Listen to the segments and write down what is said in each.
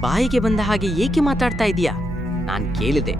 ಬಾಯಿಗೆ ಬಂದ ಹಾಗೆ ಏಕೆ ಮಾತಾಡ್ತಾ ಇದೀಯಾ? ನಾನು ಕೇಳಿದೆ.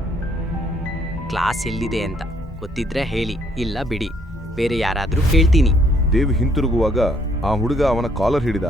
ಕ್ಲಾಸ್ ಎಲ್ಲಿದೆ ಅಂತ. ಗೊತ್ತಿದ್ರೆ ಹೇಳಿ ಇಲ್ಲ ಬಿಡಿ. ಬೇರೆ ಯಾರಾದರೂ ಕೇಳ್ತೀನಿ. ದೇವ್ ಹಿಂತಿರುಗುವಾಗ ಆ ಹುಡುಗ ಅವನ ಕಾಲರ್ ಹಿಡಿದ.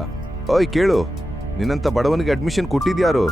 ಓಯ್ ಕೇಳು. ನಿನ್ನಂತ ಬಡವನಿಗೆ ಅಡ್ಮಿಷನ್ ಕೊಟ್ಟಿದ್ಯಾರು?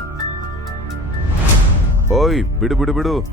ಓಯ್ ಬಿಡು ಬಿಡು ಬಿಡು.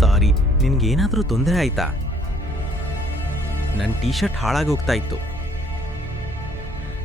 ಸಾರಿ ನಿನ್ಗೇನಾದ್ರೂ ತೊಂದರೆ ಆಯ್ತಾ? ನನ್ನ ಟೀ ಶರ್ಟ್ ಹಾಳಾಗಿ ಹೋಗ್ತಾ ಇತ್ತು.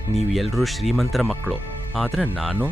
ನೀವು ಎಲ್ಲರೂ ಶ್ರೀಮಂತರ ಮಕ್ಕಳು. ಆದರೆ ನಾನು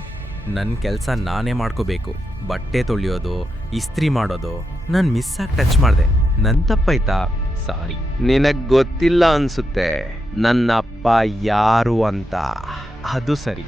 ನನ್ನ ಕೆಲಸ ನಾನೇ ಮಾಡ್ಕೋಬೇಕು. ಬಟ್ಟೆ ತೊಳೆಯೋದು ಇಸ್ತ್ರಿ ಮಾಡೋದು ನಾನು ಮಿಸ್ ಆಗಿ ಟಚ್ ಮಾಡಿದೆ. ನನ್ನ ತಪ್ಪಾಯ್ತಾ? ಸಾರಿ ನಿನಗೆ ಗೊತ್ತಿಲ್ಲ ಅನ್ಸುತ್ತೆ ನನ್ನ ಅಪ್ಪ ಯಾರು ಅಂತ. ಅದು ಸರಿ.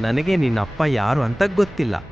ನನಗೆ ನಿನ್ನ ಅಪ್ಪ ಯಾರು ಅಂತ ಗೊತ್ತಿಲ್ಲ.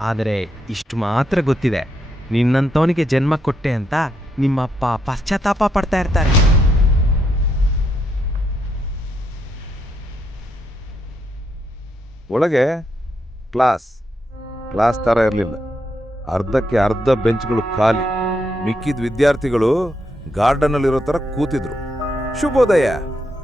ಆದರೆ ಇಷ್ಟು ಮಾತ್ರ ಗೊತ್ತಿದೆ. ನಿನ್ನಂಥವನಿಗೆ ಜನ್ಮ ಕೊಟ್ಟೆ ಅಂತ ನಿಮ್ಮಪ್ಪ ಪಶ್ಚಾತ್ತಾಪ ಪಡ್ತಾ ಇರ್ತಾರೆ. ಒಳಗೆ ಕ್ಲಾಸ್ ಕ್ಲಾಸ್ ಥರ ಇರಲಿಲ್ಲ. ಅರ್ಧಕ್ಕೆ ಅರ್ಧ ಬೆಂಚ್ಗಳು ಖಾಲಿ. ಮಿಕ್ಕಿದ ವಿದ್ಯಾರ್ಥಿಗಳು ಗಾರ್ಡನ್ನಲ್ಲಿರೋ ಥರ ಕೂತಿದ್ರು. ಶುಭೋದಯ,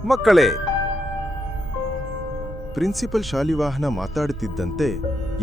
ಮಕ್ಕಳೇ! ಪ್ರಿನ್ಸಿಪಲ್ ಶಾಲಿವಾಹನ ಮಾತಾಡುತ್ತಿದ್ದಂತೆ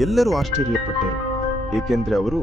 ಎಲ್ಲರೂ ಆಶ್ಚರ್ಯಪಟ್ಟರು. ಏಕೆಂದರೆ ಅವರು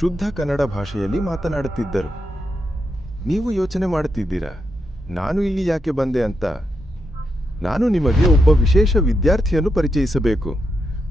ಶುದ್ಧ ಕನ್ನಡ ಭಾಷೆಯಲ್ಲಿ ಮಾತನಾಡುತ್ತಿದ್ದರು. ನೀವು ಯೋಚನೆ ಮಾಡುತ್ತಿದ್ದೀರಾ? ನಾನು ಇಲ್ಲಿ ಯಾಕೆ ಬಂದೆ ಅಂತ ನಾನು ನಿಮಗೆ ಒಬ್ಬ ವಿಶೇಷ ವಿದ್ಯಾರ್ಥಿಯನ್ನು ಪರಿಚಯಿಸಬೇಕು.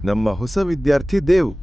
ನಮ್ಮ ಹೊಸ ವಿದ್ಯಾರ್ಥಿ ದೇವ್.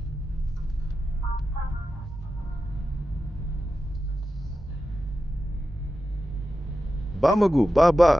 ಬಾ ಮಗು, ಬಾ ಬಾ.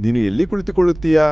ನೀನು ಎಲ್ಲಿ ಕುಳಿತುಕೊಳ್ಳುತ್ತೀಯಾ?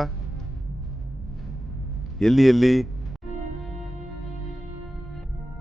ಎಲ್ಲಿ ಎಲ್ಲಿ?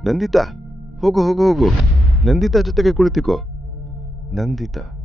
ನಂದಿತಾ, ಹೋಗು ಹೋಗು ಹೋಗು. ನಂದಿತಾ ಜೊತೆಗೆ ಕುಳಿತುಕೋ. ನಂದಿತಾ.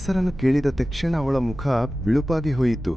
ಹೆಸರನ್ನು ಕೇಳಿದ ತಕ್ಷಣ ಅವಳ ಮುಖ ಬಿಳುಪಾಗಿ ಹೋಯಿತು.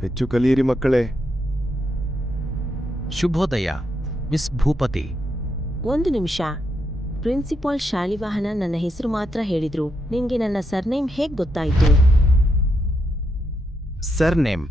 ಹೆಚ್ಚು ಕಲಿಯಿರಿ ಮಕ್ಕಳೇ. ಶುಭೋದಯ ಮಿಸ್ ಭೂಪತಿ. ಒಂದು ನಿಮಿಷ. ಪ್ರಿನ್ಸಿಪಾಲ್ ಶಾಲಿವಾಹನ ನನ್ನ ಹೆಸರು ಮಾತ್ರ ಹೇಳಿದ್ರು. ನಿಮಗೆ ನನ್ನ ಸರ್ನೇಮ್ ಹೇಗ್ ಗೊತ್ತಾಯಿತು? ಸರ್ನೇಮ್.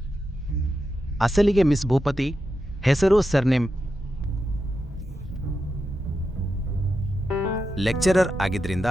ಅಸಲಿಗೆ ಮಿಸ್ ಭೂಪತಿ. ಹೆಸರು ಸರ್ನೇಮ್. ಲೆಕ್ಚರರ್ ಆಗಿದ್ರಿಂದ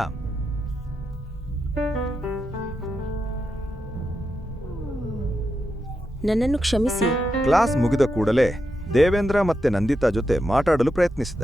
ನನ್ನನ್ನು ಕ್ಷಮಿಸಿ. ಕ್ಲಾಸ್ ಮುಗಿದ ಕೂಡಲೇ ದೇವೇಂದ್ರ ಮತ್ತೆ ನಂದಿತಾ ಜೊತೆ ಮಾತಾಡಲು ಪ್ರಯತ್ನಿಸಿದ.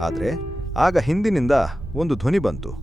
ಆದರೆ ಆಗ ಹಿಂದಿನಿಂದ ಒಂದು ಧ್ವನಿ ಬಂತು.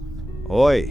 ಓಯ್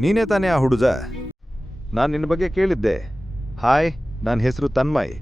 ನೀನೇ ತಾನೇ ಆ ಹುಡುಗ? ನಾನು ನಿನ್ನ ಬಗ್ಗೆ ಕೇಳಿದ್ದೆ. ಹಾಯ್ ನನ್ನ ಹೆಸರು ತನ್ಮಯ್.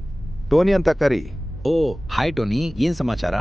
ಟೋನಿ ಅಂತ ಕರಿ. ಓ ಹಾಯ್ ಟೋನಿ ಏನ್ ಸಮಾಚಾರ?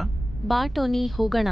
ಬಾ ಟೋನಿ ಹೋಗೋಣ.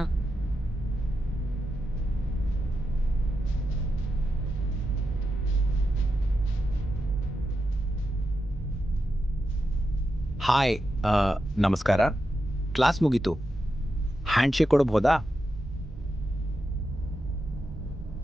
ಹಾಯ್ ಆ, ನಮಸ್ಕಾರ. ಕ್ಲಾಸ್ ಮುಗೀತು. ಹ್ಯಾಂಡ್ಶೇಕ್ ಕೊಡಬಹುದಾ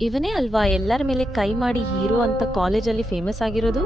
ಇವನೇ ಅಲ್ವಾ ಎಲ್ಲರ ಮೇಲೆ ಕೈ ಮಾಡಿ ಹೀರೋ ಅಂತ ಕಾಲೇಜಲ್ಲಿ ಫೇಮಸ್ ಆಗಿರೋದು?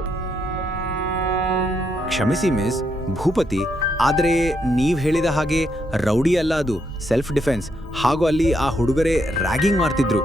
ಕ್ಷಮಿಸಿ ಮಿಸ್ ಭೂಪತಿ ಆದರೆ ನೀವು ಹೇಳಿದ ಹಾಗೆ ರೌಡಿ ಅಲ್ಲ ಅದು ಸೆಲ್ಫ್ ಡಿಫೆನ್ಸ್ ಹಾಗೂ ಅಲ್ಲಿ ಆ ಹುಡುಗರೇ ರ್ಯಾಗಿಂಗ್ ಮಾಡ್ತಿದ್ರು.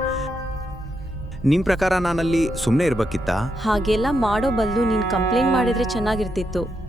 ನಿಮ್ಮ ಪ್ರಕಾರ ನಾನಲ್ಲಿ ಸುಮ್ಮನೆ ಇರಬೇಕಿತ್ತಾ? ಹಾಗೆಲ್ಲ ಮಾಡೋ ಬದಲು ನೀನ್ ಕಂಪ್ಲೇಂಟ್ ಮಾಡಿದ್ರೆ ಚೆನ್ನಾಗಿರ್ತಿತ್ತು.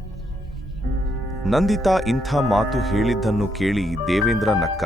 ನಂದಿತಾ ಇಂಥ ಮಾತು ಹೇಳಿದ್ದನ್ನು ಕೇಳಿ ದೇವೇಂದ್ರ ನಕ್ಕ,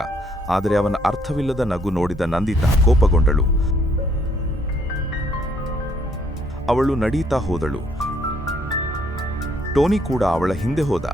ಆದರೆ ಅವನ ಅರ್ಥವಿಲ್ಲದ ನಗು ನೋಡಿದ ನಂದಿತಾ ಕೋಪಗೊಂಡಳು. ಅವಳು ನಡೀತಾ ಹೋದಳು. ಟೋನಿ ಕೂಡ ಅವಳ ಹಿಂದೆ ಹೋದ.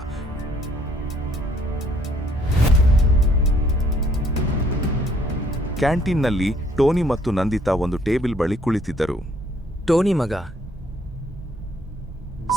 ಕ್ಯಾಂಟೀನ್ನಲ್ಲಿ ಟೋನಿ ಮತ್ತು ನಂದಿತಾ ಒಂದು ಟೇಬಲ್ ಬಳಿ ಕುಳಿತಿದ್ದರು. ಟೋನಿ ಮಗ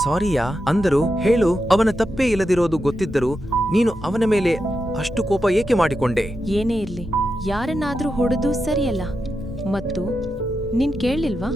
ಸಾರಿಯಾ ಅಂದರು ಹೇಳು ಅವನ ತಪ್ಪೇ ಇಲ್ಲದಿರೋದು ಗೊತ್ತಿದ್ದರೂ ನೀನು ಅವನ ಮೇಲೆ ಅಷ್ಟು ಕೋಪ ಏಕೆ ಮಾಡಿಕೊಂಡೆ? ಏನೇ ಇರ್ಲಿ ಯಾರನ್ನಾದ್ರೂ ಹೊಡೆದು ಸರಿಯಲ್ಲ. ಮತ್ತು ನೀನ್ ಕೇಳಲಿಲ್ವಾ?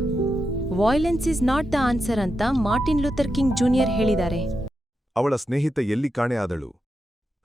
Violence is not the answer ಅಂತ ಮಾರ್ಟಿನ್ ಲೂಥರ್ ಕಿಂಗ್ ಜೂನಿಯರ್ ಹೇಳಿದ್ದಾರೆ. ಅವಳ ಸ್ನೇಹಿತ ಎಲ್ಲಿ ಕಾಣೆ ಆದಳು?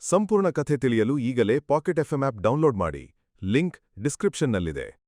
ಸಂಪೂರ್ಣ ಕಥೆ ತಿಳಿಯಲು ಈಗಲೇ ಪಾಕೆಟ್ ಎಫ್ಎಂ ಆಪ್ ಡೌನ್ಲೋಡ್ ಮಾಡಿ. ಲಿಂಕ್ ಡಿಸ್ಕ್ರಿಪ್ಷನ್ನಲ್ಲಿದೆ.